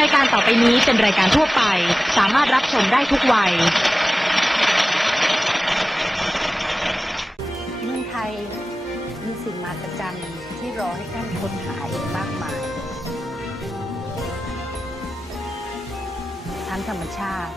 รายการต่อไปนี้เป็นรายการทั่วไป สามารถรับชมได้ทุกวัย เมืองไทยมีสิ่งมหัศจรรย์ที่รอให้ท่านค้นหาอีกมากมายทั้งธรรมชาติ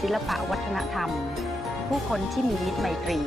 ศิลปะวัฒนธรรม ผู้คนที่มีมิตรไมตรี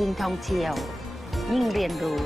ยิ่งทองเที่ยว ยิ่งเรียนรู้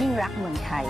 ยิ่งรักเมืองไทย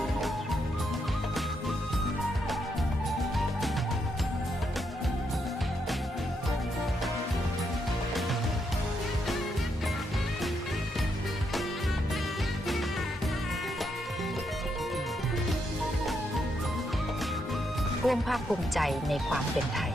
ร่วมภาคภูมิใจในความเป็นไทย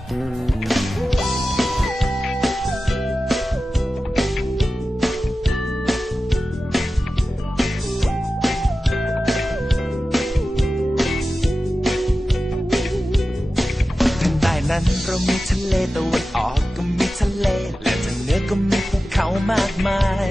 นั้นเรามีทะเลตะวันออกก็มีทะเล และทางเหนือก็มีภูเขามากมาย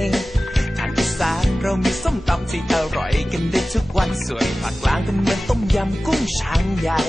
ทางอีสานเรามีส้มตำที่อร่อยกันได้ทุกวันส่วนภาคกลางก็เหมือนต้มยำกุ้งช้างใหญ่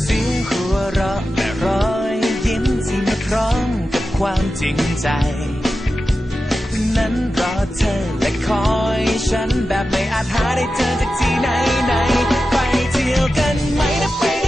เสียงหัวเราะและรอยยิ้มที่มาพร้อมกับความจริงใจ นั้นรอเธอและคอยฉันแบบไม่อาจหาได้เจอจากที่ไหนไหนไปเที่ยวกันไหมนะไป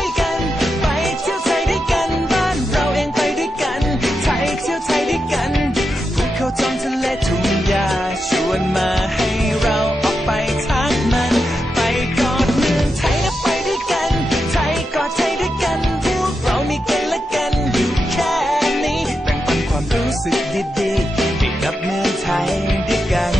ความรู้สึกดีๆให้กับเมืองไทยด้วยกัน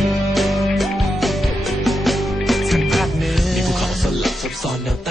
ทางภาคเหนือมีภูเขาสลับซับซ้อนแนวตั้ง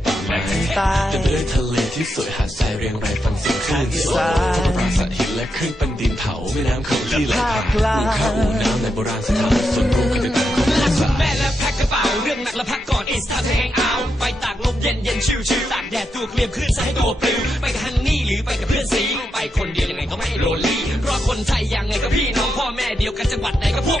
แนวนอนและป่าไม้ทางใต้เต็มไปด้วยทะเลที่สวยหาดทรายเรียงรายฟังเสียงคลื่นอีสสานดปราสาทหินและคลื่นเป็นดินเผาแม่น้ำเขาที่ไหลผ่านลูกข้าวอู่น้ำในโบราณสถานส่วนรวมกันต่างๆของภาษาแม่และแพ็คกระเป๋าเรื่องหนักและพักก่อน it's time to hang out ไปตากลมเย็นเย็นชิวชิวตากแดดตัวเคลียมคลื่นซะให้ตัวปลิวไปกับฮันนี่หรือไปกับเพื่อนสีไปคนเดียวยังไงก็ไม่โรลลี่เพราะคนไทยยังไงก็พี่น้องพ่อแม่เดียวกันจังหวัดไหนก็พวก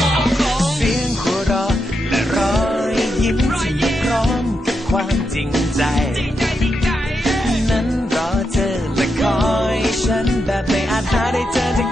พ้องของเสียงหัวเราะและรอยยิ้มที่มาพร้อมกับความ จริงใจ นั้นรอเธอและคอยฉันแบบไม่อาจหาได้เจอ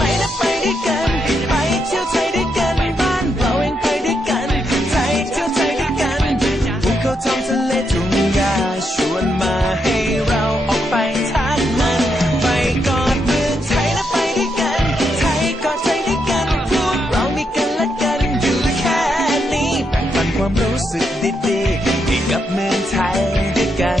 กับเมืองไทยด้วยกัน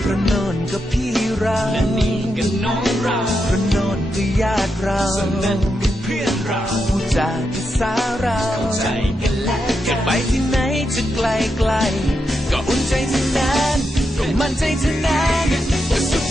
เพราะโน่นก็พี่เราและนี่ก็น้องเราเพราะโน่นก็ญาติเรานั่นก็เพื่อนเราผู้จาภาษาเราใจกันและกัจะนไปที่ไหนจะไกลไกลๆก็อุ่นใจทั้งนั้นก็มั่นใจทั้งนั้นว่าสุข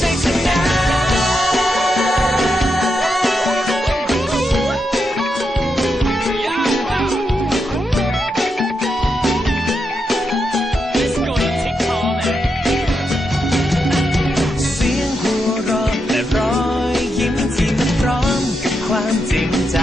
ริงพร้อมกับความจริงใจ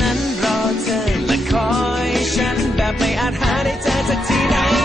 นั้นรอเธอและคอยฉันแบบไม่อาจหาได้เจอจากที่ไหน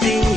You.